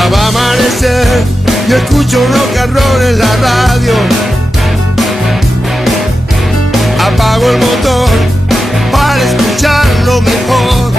Va a amanecer y escucho rock and roll en la radio. Apago el motor para escucharlo mejor.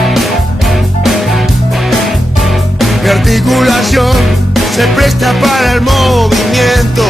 Mi articulación se presta para el movimiento.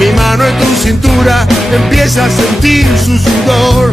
Mi mano en tu cintura empieza a sentir su sudor.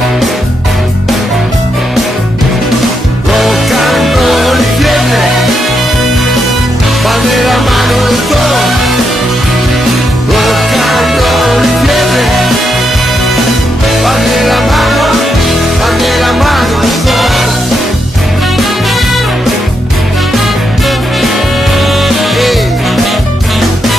Rock and roll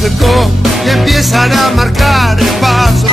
acercó y empiezan a marcar el paso.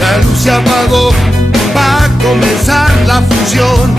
La luz se apagó para comenzar la función.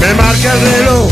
Me marca el reloj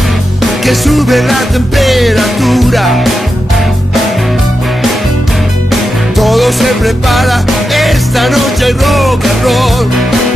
que sube la temperatura. Todo se prepara, esta noche hay rock and roll.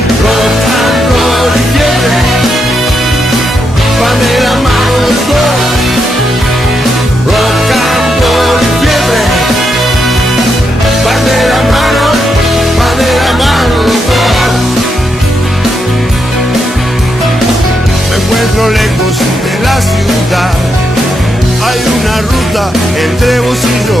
Hay una ruta entre vos y yo.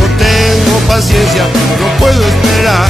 No tengo paciencia, no puedo esperar.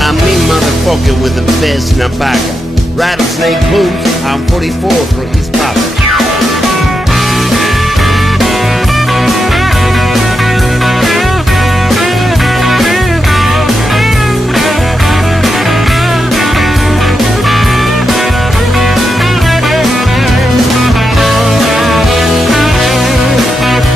I'm me motherfucker with the best napaga. Rattlesnake boots, I'm 44 for his papa.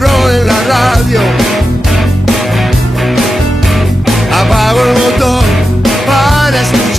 And roll en la radio. Apago el motor para escucharlo